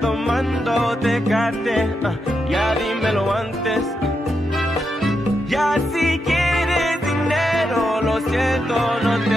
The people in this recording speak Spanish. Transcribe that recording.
Tomando tecate, ah, ya dímelo antes. Ya si quieres dinero, lo siento, no te